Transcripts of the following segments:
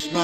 People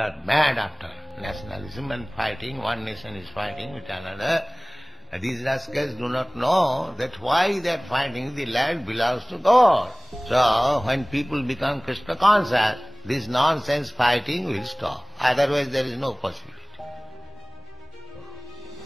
are mad after nationalism and fighting. One nation is fighting with another. These rascals do not know that why they are fighting. The land belongs to God. So when people become Krishna conscious, this nonsense fighting will stop. Otherwise there is no possibility.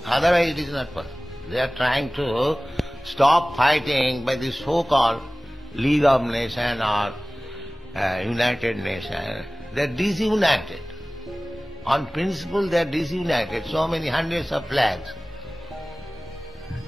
Otherwise it is not possible. They are trying to stop fighting by the so-called League of Nations or uh, United Nations. They are disunited. On principle they are disunited. So many hundreds of flags.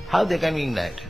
How they can be united?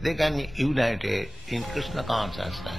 They can be united in Krishna consciousness.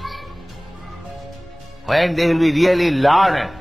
When they will be really learned,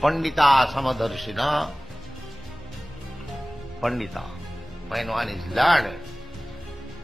Pandita Samadarshina, Pandita, when one is learned,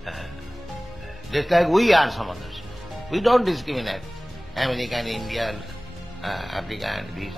uh, just like we are Samadarshina. We don't discriminate American, Indian, uh, African, this.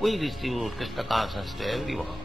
We distribute Krishna consciousness to everyone.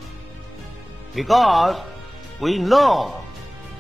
Because we know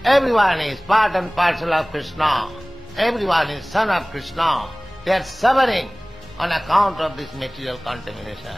everyone is part and parcel of Krishna. Everyone is son of Krishna. They are suffering on account of this material contamination.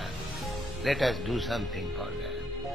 Let us do something for them.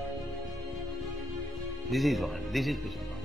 This is one. This is Krishna.